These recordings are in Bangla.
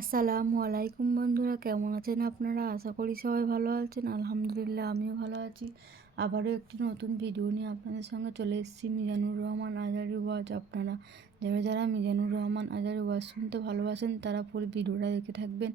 আসসালামু আলাইকুম বন্ধুরা, কেমন আছেন আপনারা? আশা করি সবাই ভালো আছেন। আলহামদুলিল্লাহ, আমিও ভালো আছি। আবারও একটি নতুন ভিডিও নিয়ে আপনাদের সঙ্গে চলে এসেছি। মিজানুর রহমান, আজারি ওয়াজ, আপনারা যারা যারা মিজানুর রহমান আজারি ওয়াজ শুনতে ভালোবাসেন, তারা পুরো ভিডিওটা দেখে থাকবেন।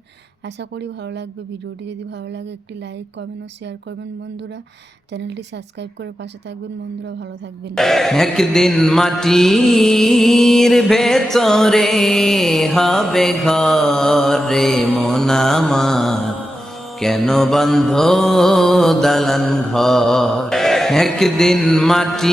আশা করি ভালো লাগবে ভিডিওটি। যদি ভালো লাগে, একটি লাইক কমেন্ট ও শেয়ার করবেন বন্ধুরা। চ্যানেলটি সাবস্ক্রাইব করে পাশে থাকবেন বন্ধুরা। ভালো থাকবেন। একদিন মাটির ভেতরে হবে ঘরে মোনামার কেন বন্ধ দালান ঘর? একদিন মাটির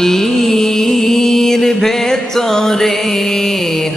ভেতরে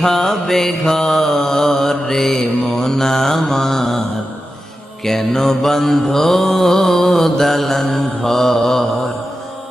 হবে ঘরে মোনামার কেন বন্ধ দালান ঘর?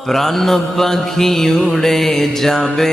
প্রাণ পাখি উড়ে যাবে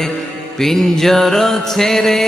পিঞ্জর ছেড়ে।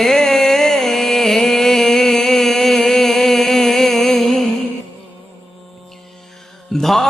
ধরা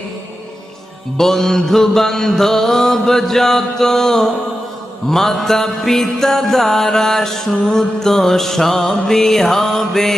বন্ধু বান্ধব যত মাতা পিতা দ্বারা সুত সবই হবে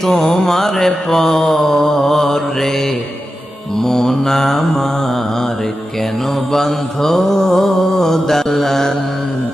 তোমার পরে। মন আমার কেন বন্ধ দালান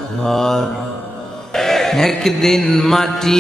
ঘর? একদিন মাটির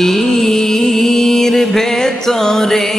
ভেতরে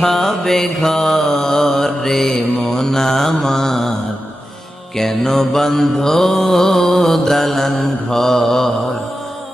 হবে ঘরে মন আমার। কেন বন্ধ দালান ঘর?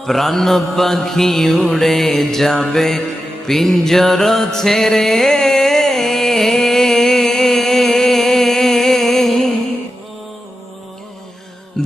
প্রাণ পাখি উড়ে যাবে, পিঞ্জর ছেড়ে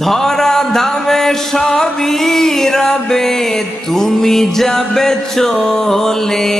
ধরা ধামে সবই রবে, তুমি যাবে চলে।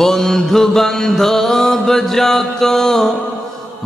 বন্ধু বান্ধব যত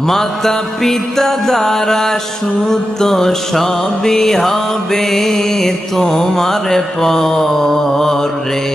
মাতা পিতা দ্বারা সুত, সবই হবে তোমার পরে।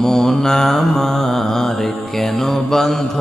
মন আমার কেন বন্ধ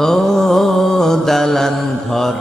দালান ঘর?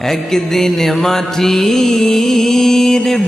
একদিন মাটির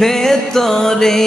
ভেতরে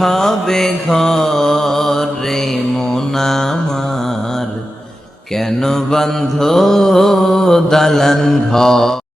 হবে ঘরে মোনামার কেন বন্ধ দালান ঘর?